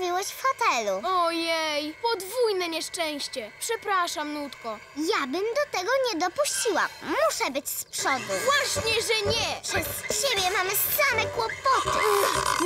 zostawiłeś w hotelu. Ojej, podwójne nieszczęście. Przepraszam, Nutko. Ja bym do tego nie dopuściła. Muszę być z przodu. Właśnie, że nie! Przez ciebie mamy same kłopoty.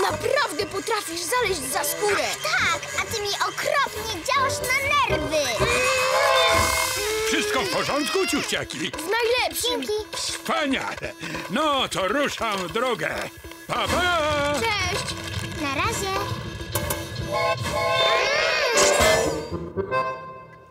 Naprawdę potrafisz zaleźć za skórę. Tak, a ty mi okropnie działasz na nerwy. Wszystko w porządku, ciuchciaki? Z najlepszym. Dzięki. Wspaniale. No to ruszam w drogę. Pa, pa! Cześć! Na razie.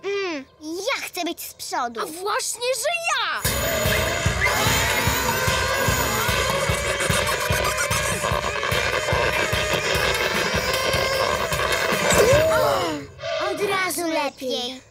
Mm, ja chcę być z przodu. A właśnie, że ja! Od razu lepiej.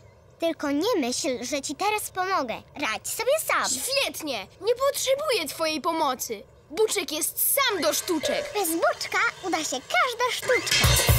Tylko nie myśl, że ci teraz pomogę. Radź sobie sam. Świetnie! Nie potrzebuję twojej pomocy. Buczek jest sam do sztuczek. Bez buczka uda się każda sztuczka.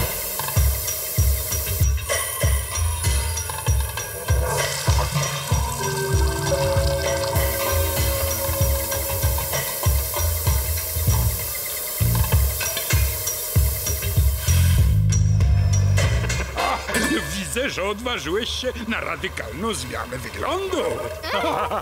Widzę, że odważyłeś się na radykalną zmianę wyglądu.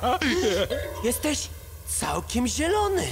Jesteś całkiem zielony.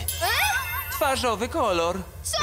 Twarzowy kolor. Co?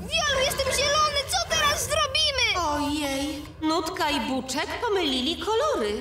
Wielu, jestem zielony! Co teraz zrobimy? Ojej, Nutka i Buczek pomylili kolory.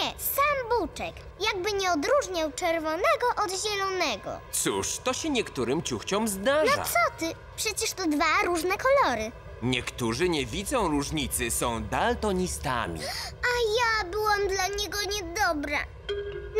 Nie, sam buczek. Jakby nie odróżniał czerwonego od zielonego. Cóż, to się niektórym ciuchciom No zdarza. co ty? Przecież to dwa różne kolory. Niektórzy nie widzą różnicy, są daltonistami. A ja byłam dla niego niedobra.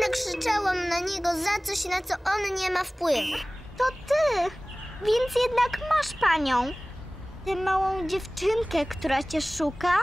Nakrzyczałam na niego za coś, na co on nie ma wpływu. To ty, więc jednak masz panią. Tę małą dziewczynkę, która cię szuka?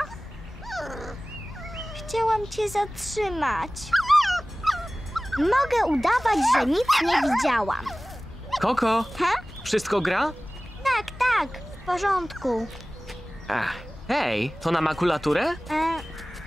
Chciałam cię zatrzymać. Mogę udawać, że nic nie widziałam. Koko, Ha? wszystko gra? Tak, tak, w porządku. Ach, hej, to na makulaturę? E,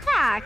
tak.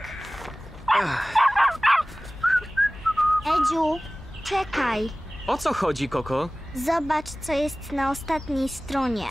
Edziu, czekaj. O co chodzi, Koko? Zobacz, co jest na ostatniej stronie.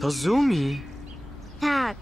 To Zumi. Tak.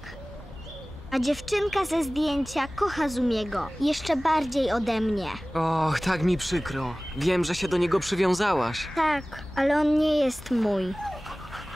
A dziewczynka ze zdjęcia kocha Zumiego jeszcze bardziej ode mnie. Och, tak mi przykro. Wiem, że się do niego przywiązałaś. Tak, ale on nie jest mój.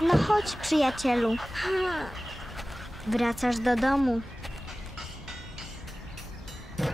No chodź, przyjacielu. Wracasz do domu.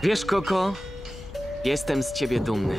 Wiesz, Koko, jestem z ciebie dumny.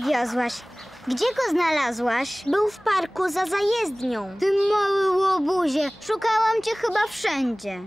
Przywiozłaś. Gdzie go znalazłaś? Był w parku za zajezdnią. Ty mały łobuzie, szukałam cię chyba wszędzie.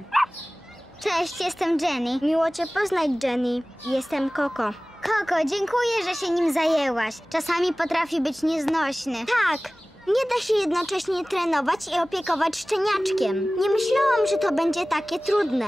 Cześć, jestem Jenny. Miło cię poznać, Jenny. Jestem Koko. Koko, dziękuję, że się nim zajęłaś. Czasami potrafi być nieznośny. Tak. Nie da się jednocześnie trenować i opiekować szczeniaczkiem. Nie myślałam, że to będzie takie trudne.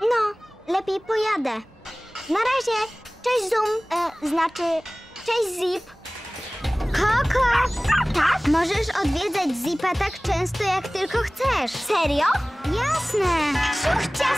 No, lepiej pojadę. Na razie. Cześć, Zoom. E, znaczy, cześć, Zip. Koko! Tak? Możesz odwiedzać Zipa tak często, jak tylko chcesz. Serio? Jasne. Ciuchcia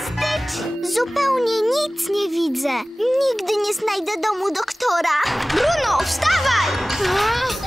Zupełnie nic nie widzę. Nigdy nie znajdę domu doktora. Bruno, wstawaj!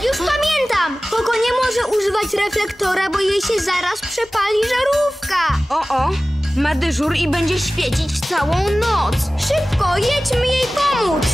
Już pamiętam! Koko nie może używać reflektora, bo jej się zaraz przepali żarówka. O, o, ma dyżur i będzie świecić całą noc. Szybko, jedźmy jej pomóc!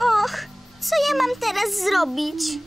Och, co ja mam teraz zrobić?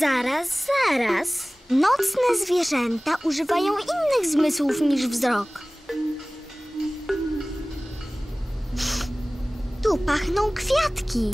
Zaraz, zaraz. Nocne zwierzęta używają innych zmysłów niż wzrok. Tu pachną kwiatki.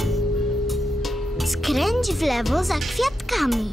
Skręć w lewo za kwiatkami.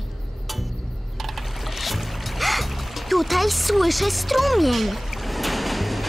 Tutaj słyszę strumień.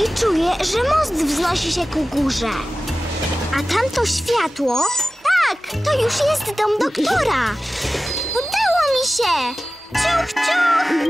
I czuję, że most wznosi się ku górze. A tamto światło? Tak, to już jest dom doktora. Udało mi się! Ciuch, ciuch!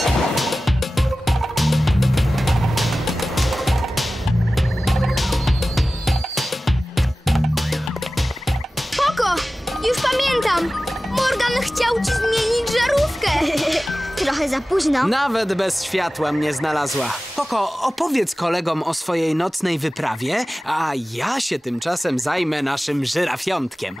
Trochę za późno. Nawet bez światła mnie znalazła. Koko, opowiedz kolegom o swojej nocnej wyprawie, a ja się tymczasem zajmę naszym żyrafiątkiem.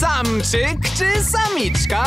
Samczyk czy samiczka?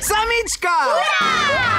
Samiczka! Mogę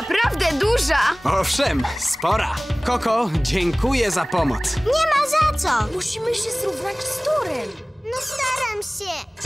naprawdę duża! Owszem, spora. Koko, dziękuję za pomoc. Nie ma za co. Musimy się zrównać z Torem. No staram się.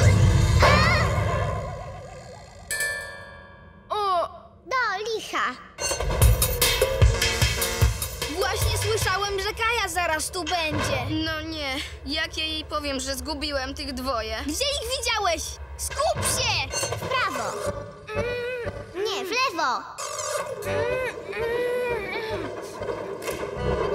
O, Do licha. właśnie słyszałem, że Kaja zaraz tu będzie. No nie, jak ja jej powiem, że zgubiłem tych dwoje? Gdzie ich widziałeś? Skup się! W prawo. Nie, w lewo.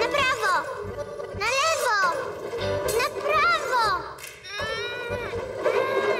Na prawo. Na lewo. Na prawo.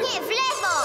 Nie, w lewo.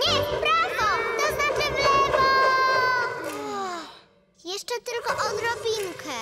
Nie, w prawo. To znaczy w lewo. Jeszcze tylko odrobinkę.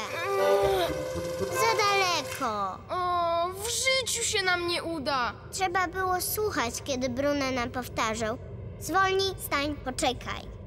Za daleko. O, w życiu się nam nie uda. Trzeba było słuchać, kiedy Bruno nam powtarzał. Zwolnij, stań, poczekaj.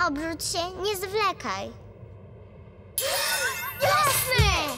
Obróć się, nie zwlekaj. Jasne!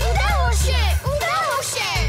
Udało się! Udało się!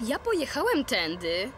Ja pojechałem tędy,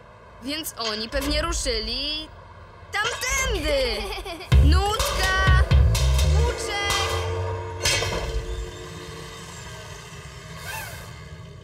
więc oni pewnie ruszyli tamtędy!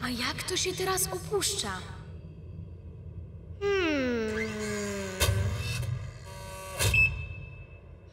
A jak to się teraz opuszcza? Hmm.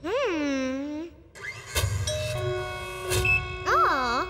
Hmm. O!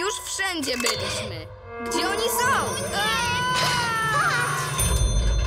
Już wszędzie byliśmy. Gdzie oni są?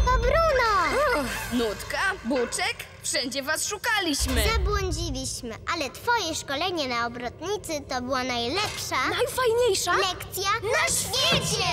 To Bruno! Uff, Nutka, Buczek, wszędzie was szukaliśmy. Zabłądziliśmy, ale twoje szkolenie na obrotnicy to była najlepsza Najfajniejsza? lekcja na świecie!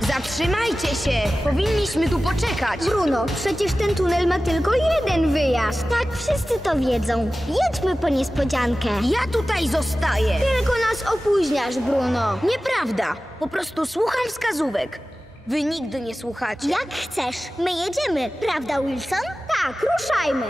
Zatrzymajcie się! Powinniśmy tu poczekać. Bruno, przecież ten tunel ma tylko jeden wyjazd. Tak, wszyscy to wiedzą. Jedźmy po niespodziankę. Ja tutaj zostaję. Tylko nas opóźniasz, Bruno. Nieprawda. Po prostu słucham wskazówek. Wy nigdy nie słuchacie. Jak chcesz. My jedziemy, prawda, Wilson? Tak, ruszajmy.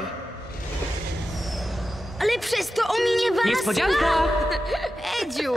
Ale przez to ominie was... Niespodzianka! Edziu!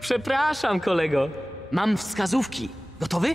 Przepraszam, kolego. Mam wskazówki. Gotowy?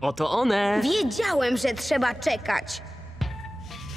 Oto one. Wiedziałem, że trzeba czekać.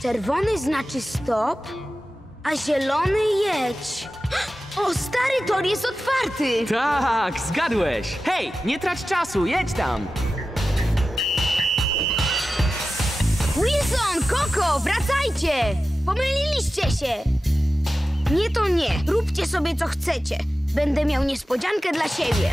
Czerwony znaczy stop, a zielony jedź. O, stary tor jest otwarty! Tak, zgadłeś. Hej, nie trać czasu, jedź tam. Wilson, Koko, wracajcie! Pomyliliście się! Nie to nie. Róbcie sobie co chcecie. Będę miał niespodziankę dla siebie.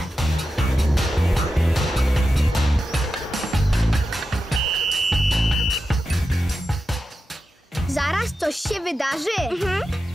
Zaraz coś się wydarzy. Mhm.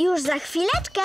Już za chwileczkę.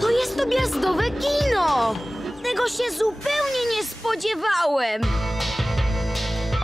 To jest objazdowe kino! Tego się zupełnie nie spodziewałem.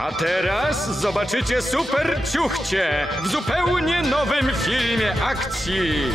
A teraz zobaczycie super ciuchcie w zupełnie nowym filmie akcji.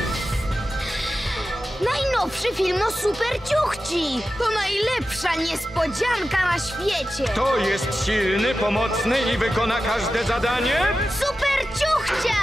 Najnowszy film o super ciuchci! To najlepsza niespodzianka na świecie! To jest silny, pomocny i wykona każde zadanie? Super ciuchcia!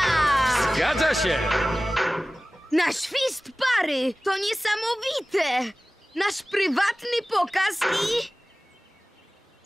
Zgadza się! Na świst pary! To niesamowite! Nasz prywatny pokaz i...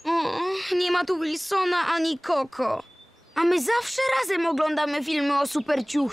O, nie ma tu Wilsona ani Koko. A my zawsze razem oglądamy filmy o super ciuch.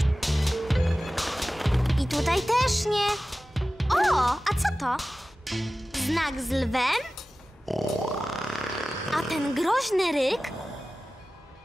I tutaj też nie. O, a co to? Znak z lwem? A ten groźny ryk?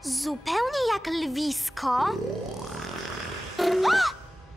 Zupełnie jak lwisko. O!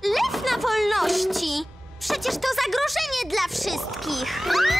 Lew na wolności! Przecież to zagrożenie dla wszystkich! Alarm!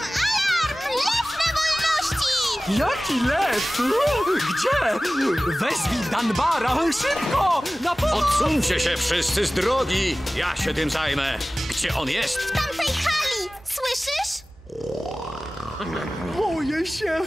Alarm! Lew na wolności! Jaki lew? Gdzie? Wezwij Danbara, szybko! Na pomoc! Odsuńcie się wszyscy z drogi! Ja się tym zajmę. Gdzie on jest? W tamtej hali! Słyszysz? Boję się!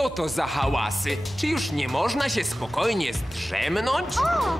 Co to za hałasy? Czy już nie można się spokojnie zdrzemnąć? O!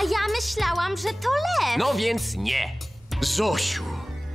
A ja myślałam, że to lew! No więc nie. Zosiu!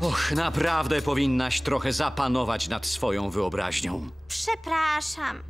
Och, naprawdę powinnaś trochę zapanować nad swoją wyobraźnią. Przepraszam.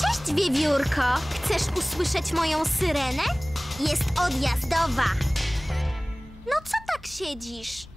Cześć, wiewiórko! Chcesz usłyszeć moją syrenę? Jest odjazdowa. No co tak siedzisz?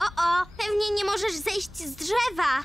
O, o, pewnie nie możesz zejść z drzewa.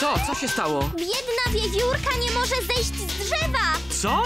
Co? Co się stało? Biedna wiewiórka nie może zejść z drzewa, Co?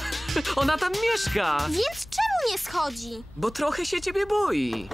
Ona tam mieszka! więc czemu nie schodzi? Bo trochę się ciebie boi.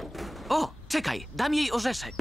O, czekaj, dam jej orzeszek.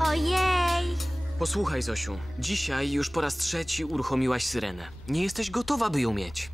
Ojej! Posłuchaj, Zosiu. Dzisiaj już po raz trzeci uruchomiłaś syrenę. Nie jesteś gotowa, by ją mieć.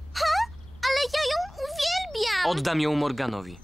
Ale ja ją uwielbiam! Oddam ją Morganowi.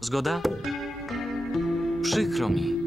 Zgoda? Przykro mi.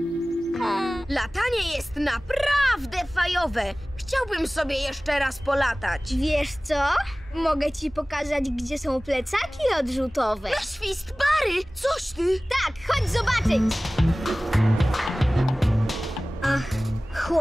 Latanie jest naprawdę fajowe. Chciałbym sobie jeszcze raz polatać. Wiesz co? Mogę ci pokazać, gdzie są plecaki odrzutowe. Na świst pary! Coś ty! Tak, chodź zobaczyć!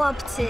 Chłopcy.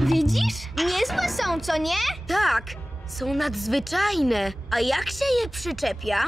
Widzisz? Niezłe są, co nie? Tak, są nadzwyczajne. A jak się je przyczepia?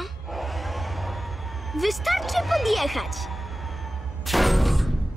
Wystarczy podjechać.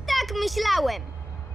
Tak myślałem.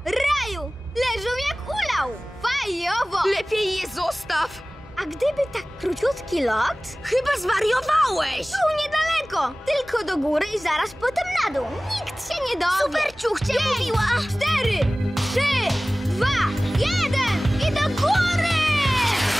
Raju, leżą jak ulał. Fajowo! Lepiej je zostaw! A gdyby tak króciutki lot? Chyba zwariowałeś! Tu niedaleko. Tylko do góry i zaraz potem na dół. Nikt się nie dowie. Super ciuchcie Pięć, mówiła! cztery, trzy, dwa, jeden i do góry!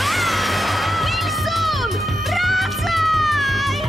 A! Wilson, wracaj!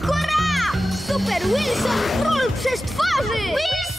Hurra! Super Wilson król przestworzy! Wilson,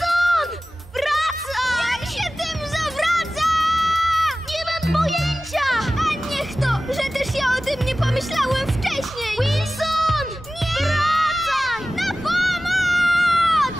pomyślałem wcześniej! Wilson! Nie! Wracaj! Na pomoc!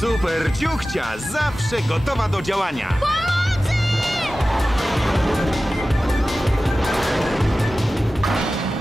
Super ciuchcia, zawsze gotowa do działania. Pomocy!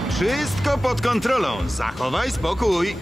Wszystko pod kontrolą, zachowaj spokój.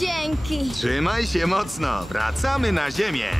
Dzięki. Trzymaj się mocno, wracamy na ziemię.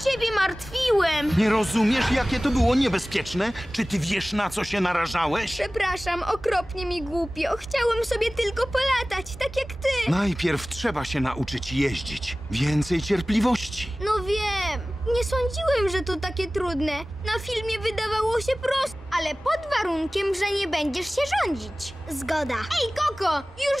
Się o ciebie martwiłem. Nie rozumiesz, jakie to było niebezpieczne? Czy ty wiesz, na co się narażałeś? Przepraszam, okropnie mi głupio. Chciałem sobie tylko polatać, tak jak ty. Najpierw trzeba się nauczyć jeździć. Więcej cierpliwości. No wiem. Nie sądziłem, że to takie trudne. Na filmie wydawało się proste, ale pod warunkiem, że nie będziesz się rządzić. Zgoda. Ej, Koko, już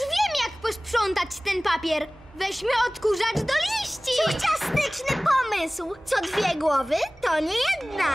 wiem, jak posprzątać ten papier. Weźmy odkurzacz do liści. Ciuchciastyczny pomysł. Co dwie głowy, to nie jedna.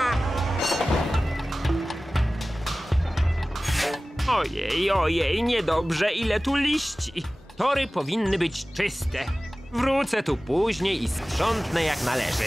Ojej, ojej, niedobrze, ile tu liści. Tory powinny być czyste. Wrócę tu później i sprzątnę jak należy.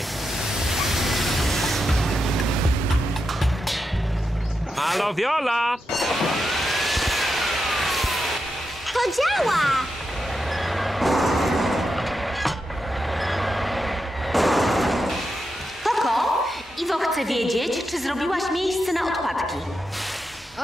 Halo, Viola! To działa! Iwo chce wiedzieć, czy zrobiłaś miejsce na odpadki.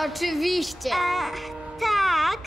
Oczywiście. E, tak.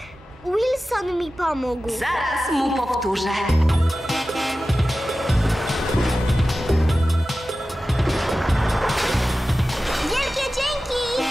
Wilson mi pomógł. Zaraz mu powtórzę. Wielkie dzięki!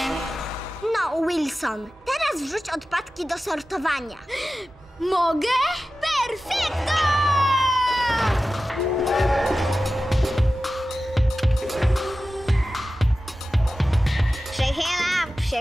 No, Wilson, teraz wrzuć odpadki do sortowania. Mogę? Perfekto!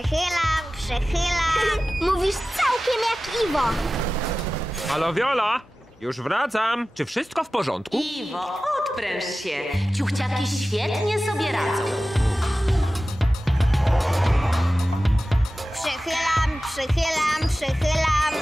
Przechylam, przechylam. Mówisz całkiem jak Iwo. Halo, Viola! Już wracam. Czy wszystko w porządku? Iwo, odpręż się. Ciuchciaki świetnie sobie radzą. Przychylam, przychylam, przychylam.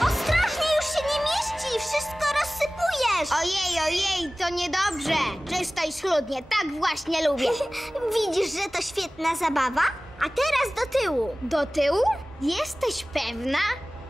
Ostrożnie, już się nie mieści. Wszystko rozsypujesz. Ojej, ojej, to niedobrze. Czysto i schludnie, tak właśnie lubię. Widzisz, że to świetna zabawa? A teraz do tyłu. Do tyłu? Jesteś pewna?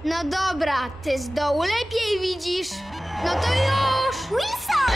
No dobra, ty z dołu lepiej widzisz. No to już! Wilson!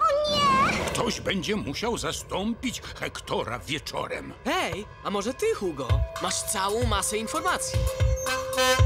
O nie! Ktoś będzie musiał zastąpić Hektora wieczorem. Hej, a może ty, Hugo? Masz całą masę informacji.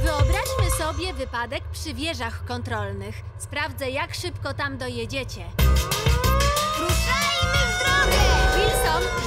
Wyobraźmy sobie wypadek przy wieżach kontrolnych. Sprawdzę, jak szybko tam dojedziecie.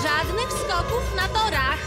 Żadnych skoków na torach.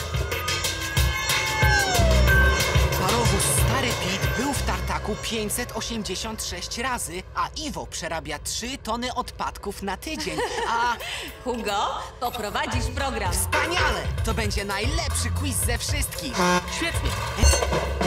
Parowóz Stary Pit był w tartaku 586 razy, a Iwo przerabia 3 tony odpadków na tydzień. A Hugo, poprowadzisz program. wspaniale! To będzie najlepszy quiz ze wszystkich. Świetnie.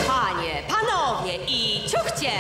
Panie, panowie i ciuchcie!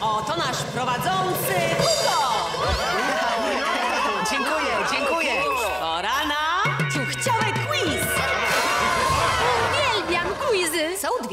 Oto nasz prowadzący Hugo! Dziękuję, dziękuję.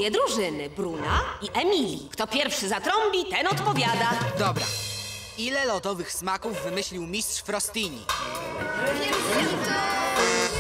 Dwie drużyny, Bruna i Emilii. Kto pierwszy zatrąbi, ten odpowiada. Dobra. Ile lodowych smaków wymyślił mistrz Frostini?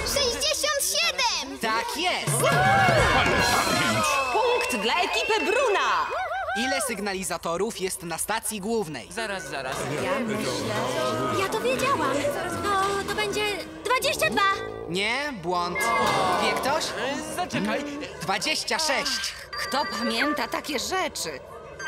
67! Tak jest! Punkt dla ekipy Bruna! Ile sygnalizatorów jest na stacji głównej? Zaraz, zaraz. Ja to wiedziałam. To, to będzie 22. Nie, błąd. Wie ktoś? Zaczekaj. 26. Kto pamięta takie rzeczy?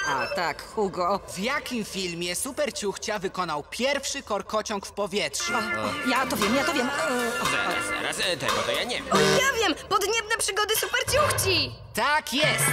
A tak, Hugo. W jakim filmie Super Ciuchcia wykonał pierwszy korkociąg w powietrzu? Ja to wiem, ja to wiem. Zaraz, zaraz, e, tego to ja nie wiem. Ja wiem! Podniebne przygody superciuchci! Tak jest!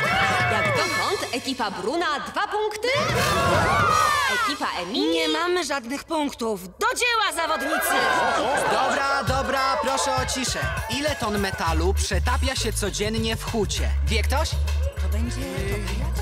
Jak dotąd ekipa Bruna dwa punkty, ekipa Emilii Nie mamy żadnych punktów. Do dzieła, zawodnicy! Dobra, dobra, proszę o ciszę. Ile ton metalu przetapia się codziennie w hucie? Wie ktoś? Kto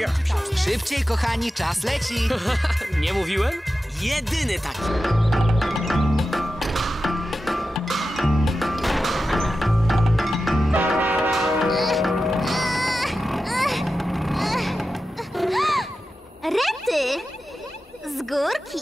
ja. Szybciej, kochani, czas leci. Nie mówiłem? Jedyny taki. Rety! Z górki.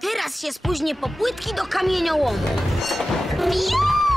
Teraz się spóźnię po płytki do kamieniołomu. Piu!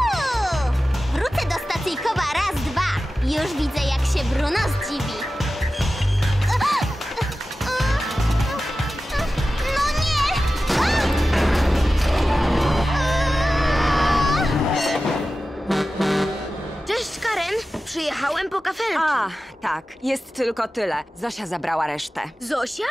Już widzę, jak się Bruno zdziwi. No nie! Cześć, Karen. Przyjechałem po kafelki. A, tak, jest tylko tyle. Zosia zabrała resztę. Zosia?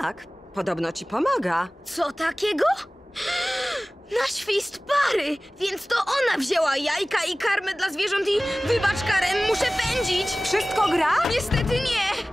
Tak, podobno ci pomaga. Co takiego? Na świst pary! Więc to ona wzięła jajka i karmę dla zwierząt i... Wybacz, Karen, muszę pędzić! Wszystko gra? Niestety nie!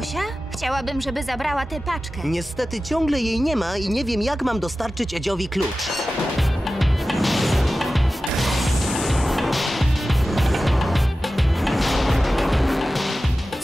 Zosia? Chciałabym, żeby zabrała tę paczkę. Niestety ciągle jej nie ma i nie wiem, jak mam dostarczyć Edziowi klucz.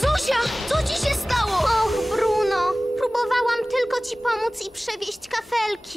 Zosia, co ci się stało? Och, Bruno, próbowałam tylko ci pomóc i przewieźć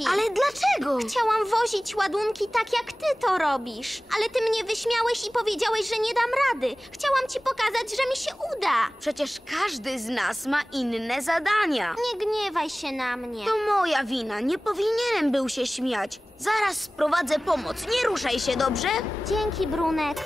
Ale dlaczego? Chciałam wozić ładunki tak, jak ty to robisz. Ale ty mnie wyśmiałeś i powiedziałeś, że nie dam rady. Chciałam ci pokazać, że mi się uda. Przecież każdy z nas ma inne zadania. Nie gniewaj się na mnie. To moja wina, nie powinienem był się śmiać. Zaraz sprowadzę pomoc, nie ruszaj się, dobrze? Dzięki, Brunek.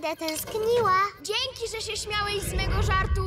Będę tęskniła. Dzięki, że się śmiałeś z mego żartu.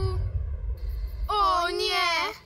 O nie!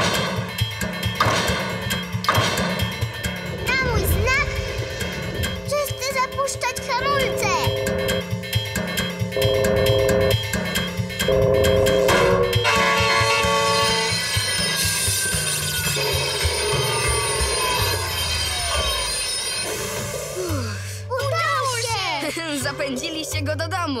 Go do domu.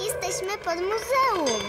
Jesteśmy pod muzeum.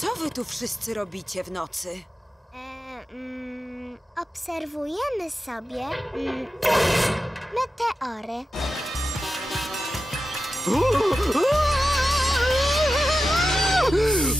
Co wy tu wszyscy robicie w nocy? E, mm, obserwujemy sobie mm, meteory.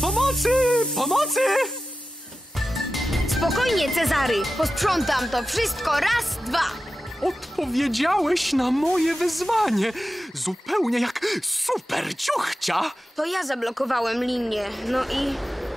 Pomocy! Pomocy! Spokojnie, Cezary. Posprzątam to wszystko raz, dwa. Odpowiedziałeś na moje wyzwanie. Zupełnie jak super ciuchcia. To ja zablokowałem linię. No i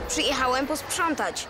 przyjechałem posprzątać.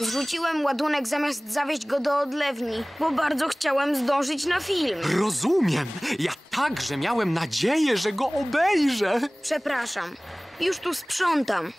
Zrzuciłem ładunek zamiast zawieźć go do odlewni, bo bardzo chciałem zdążyć na film. Rozumiem. Ja także miałem nadzieję, że go obejrzę. Przepraszam. Już tu sprzątam.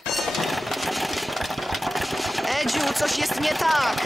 Edziu, coś jest nie tak!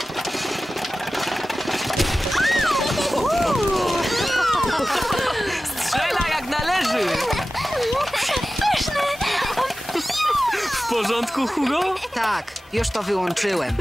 Porządku, Hugo? Tak, już to wyłączyłem.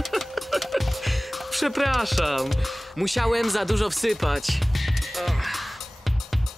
Przepraszam. Musiałem za dużo wsypać.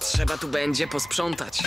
Trzeba tu będzie posprzątać.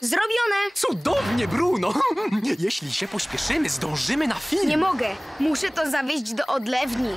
Zrobione! Cudownie, Bruno. Jeśli się pośpieszymy, zdążymy na film. Nie mogę. Muszę to zawieźć do odlewni.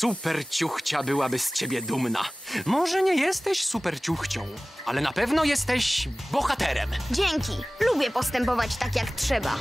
Super ciuchcia byłaby z ciebie dumna. Może nie jesteś super ciuchcią, ale na pewno jesteś bohaterem. Dzięki. Lubię postępować tak, jak trzeba.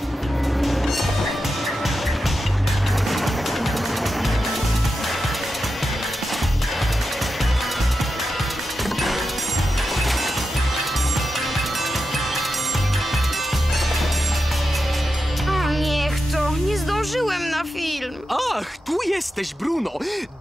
Jesteś, Bruno.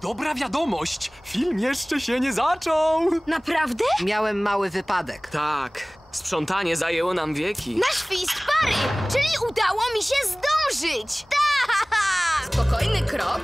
Dobra wiadomość. Film jeszcze się nie zaczął. Naprawdę? Miałem mały wypadek. Tak, sprzątanie zajęło nam wieki. Na świst pary, czyli udało mi się zdążyć. Tak! Spokojny krok.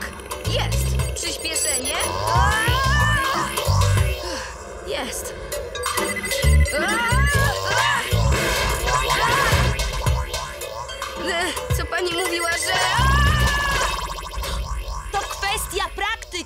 Jest. Przyspieszenie. Jest. Co pani mówiła, że...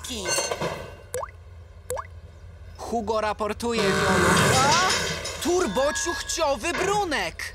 praktyki. Hugo raportuje, Wiolu. A? Turbociuchciowy brunek!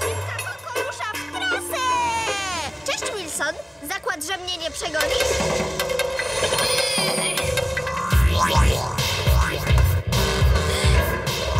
Szybka Koko rusza w trasę! Cześć, Wilson. Zakład, że mnie nie przegonisz?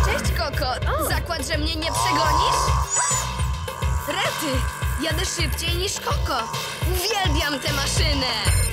Cześć, Koko. Zakład, że mnie nie przegonisz? Rety, jadę szybciej niż Koko. Uwielbiam tę maszynę.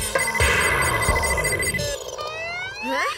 E?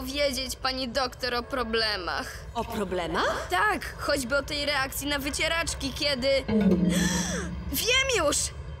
Powiedzieć pani doktor o problemach. O problemach? Tak, choćby o tej reakcji na wycieraczki, kiedy... Wiem już!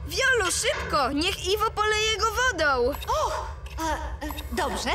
Wiolu, szybko! Niech Iwo poleje go wodą! Dobrze.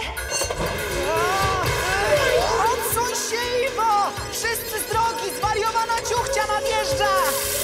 Odsuń się, Iwo! Wszyscy z drogi! Zwariowana ciuchcia nadjeżdża!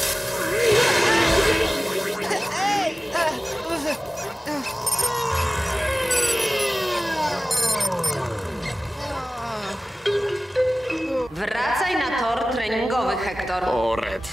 Wracaj na tor treningowy, Hektor. O, Red.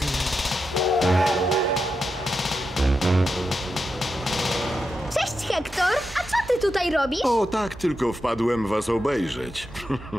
Cześć, Hektor. A co ty tutaj robisz? O, tak tylko wpadłem was obejrzeć.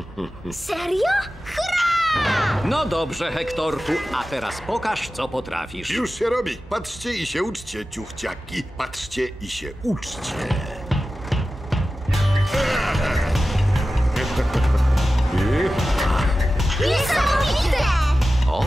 Serio? Hurra! No dobrze, Hektorku, a teraz pokaż, co potrafisz. Już się robi. Patrzcie i się uczcie, ciuchciaki. Patrzcie i się uczcie. Niesamowite! O,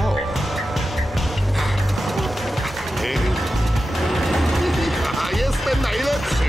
A jestem najlepszy.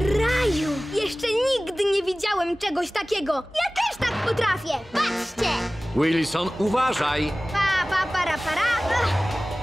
Raju! Jeszcze nigdy nie widziałem czegoś takiego. Ja też tak potrafię. Patrzcie! Wilson, uważaj! Pa, pa, para, para. Ach,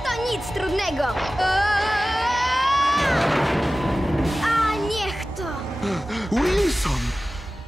To nic trudnego. Eee!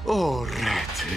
O, rety.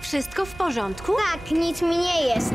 Wszystko w porządku? Tak, nic mi nie jest.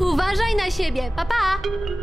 Uważaj na siebie, papa! Rety.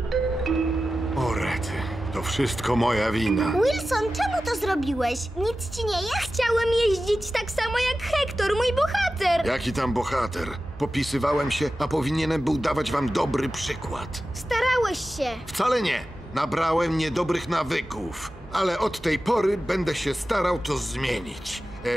To wszystko moja wina. Wilson, czemu to zrobiłeś? Nic ci nie jest? Chciałem jeździć tak samo jak Hektor, mój bohater. Jaki tam bohater? Popisywałem się, a powinienem był dawać wam dobry przykład. Starałeś się. Wcale nie. Nabrałem niedobrych nawyków. Ale od tej pory będę się starał to zmienić. E,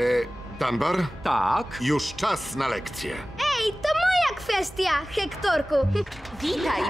Danbar? Tak? Już czas na lekcję. Ej, to moja kwestia, Hektorku. Witaj,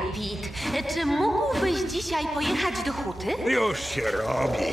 Pete. Czy mógłbyś dzisiaj pojechać do huty? Już się robi.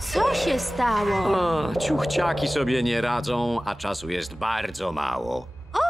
Co się stało? O, ciuchciaki sobie nie radzą, a czasu jest bardzo mało.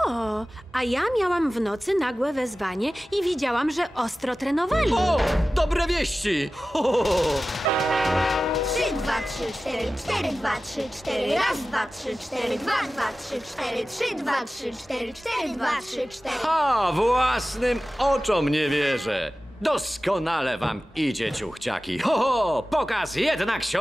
O, a ja miałam w nocy nagłe wezwanie i widziałam, że ostro trenowali. O, dobre wieści! Ho, ho, ho. 3, 2, 3, 4, 4, 2, 3, 4, raz, 2, 3, 4, 2, 2, 3, 4, 3, 2, 3, 4, 4, 2, 3, 4. Ha, własnym oczom nie wierzę. Doskonale wam idzie, ciuchciaki. Ho, ho, pokaz jednak się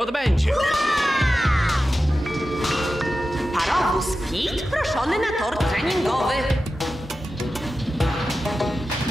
odbędzie. Parowóz Pete proszony na tor treningowy.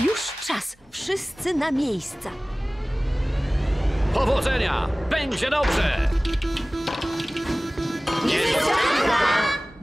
Już czas. Wszyscy na miejsca. Powodzenia! Będzie dobrze!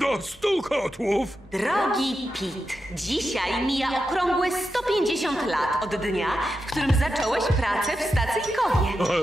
Do stu kotłów! Drogi Pete, dzisiaj mija okrągłe 150 lat od dnia, w którym zacząłeś pracę w stacyjkowie.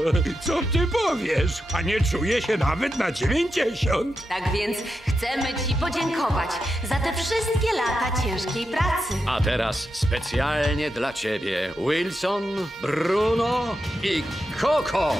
Co ty powiesz? A nie czuję się nawet na dziewięćdziesiąt. Tak więc chcemy ci podziękować za te wszystkie lata ciężkiej pracy. A teraz specjalnie dla ciebie Wilson, Bruno i Coco.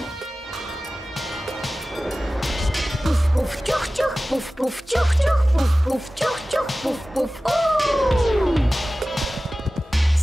Puf, puf, ciuch, ciuch, puf, puf, ciuch, ciuch, puf, puf. Uuu!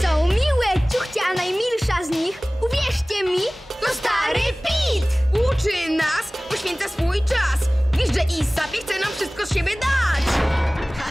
Są miłe, ciuchcia najmilsza z nich. Uwierzcie mi, to stary Pete. Uczy nas, poświęca swój czas. Wiesz, że i sobie chce nam wszystko z siebie dać.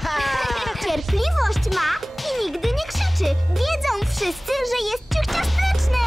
Cierpliwość ma i nigdy nie krzyczy. Wiedzą wszyscy, że jest ciuchciastyczny.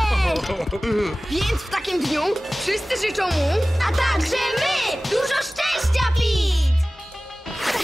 Więc w takim dniu wszyscy życzą mu, A także my!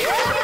Yeah.